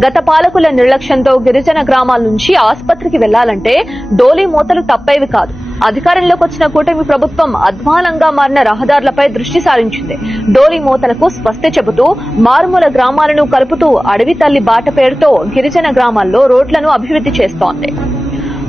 గత పాలకుల నిర్లక్ష్యంతో గిరిజన గ్రామాల నుంచి ఆసుపత్రికి వెళ్ళాలంటే డోలీ మూతలు తప్పేవి కాదు. అధికారంలోకి వచ్చిన కూటమి ప్రభుత్వం అధ్వానంగా మారిన రహదారులపై దృష్టి సారించింది. డోలీ మూతలకు స్వస్తి చెబుతూ మారుమూల గ్రామాలను కలుపుతూ అడవి తల్లి బాట పేరుతో గిరిజన గ్రామాల్లో రోడ్లను అభివృద్ధి చేస్తోంది.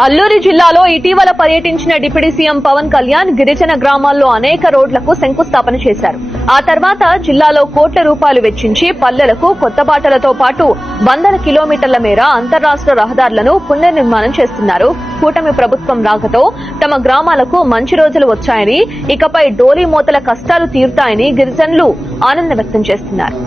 అల్లూరి జిల్లాలో ఇటీవల పర్యటించిన డిప్యూటీ సీఎం పవన్ కళ్యాణ్ గిరిజన గ్రామాల్లో అనేక రోడ్లకు శంకుస్థాపన చేశారు. ఆ తర్వాత జిల్లాలో కోట్ల రూపాయలు వెచ్చించి పల్లెలకు కొత్త బాటలతో పాటు వందల కిలోమీటర్ల మేర అంతర్రాష్ట్ర రహదారులను పునర్నిర్మాణం చేస్తున్నారు. కూటమి ప్రభుత్వం రాకతో తమ గ్రామాలకు మంచి రోజులు వచ్చాయని ఇకపై డోలీ మూతల కష్టాలు తీరుతాయని గిరిజనులు ఆనందం వ్యక్తం చేస్తున్నారు.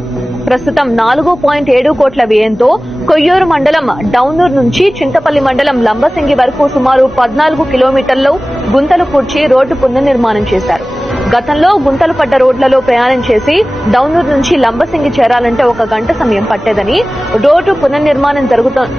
ప్రస్తుతం నాలుగు పాయింట్ ఏడు కోట్ల వ్యయంతో కొయ్యూరు మండలం డౌనూర్ నుంచి చింతపల్లి మండలం లంబసింగి వరకు సుమారు పద్నాలుగు కిలోమీటర్లు గుంతలు పూడ్చి రోడ్డు పునర్నిర్మాణం చేశారు. గతంలో గుంతలు పడ్డ రోడ్లలో ప్రయాణం చేసి డౌనూర్ నుంచి లంబసింగి చేరాలంటే ఒక గంట సమయం పట్టేదని. రోడ్డు పునర్నిర్మాణం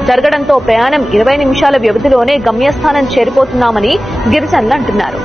జరగడంతో ప్రయాణం ఇరవై నిమిషాల వ్యవధిలోనే గమ్యస్థానం చేరిపోతున్నామని గిరిజనులు అంటున్నారు.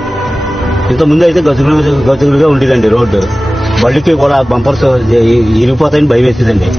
ఇంత ముందు అయితే గతుకులు ఉండేదండి రోడ్డు. బళ్ళకి కూడా బంపర్స్ ఇరిగిపోతాయని భయం వేసేదండి.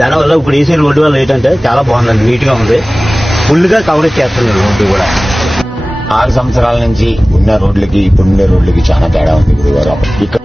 దానివల్ల ఇప్పుడు వేసే రోడ్డు వల్ల ఏంటంటే చాలా బాగుందండి నీట్గా ఉంది. ఫుల్గా కవరేజ్ చేస్తుంది రోడ్డు కూడా. ఆరు సంవత్సరాల నుంచి ఉన్న రోడ్లకి ఇప్పుడున్న రోడ్లకి చాలా తేడా ఉంది గురుగారు. ఇక్కడ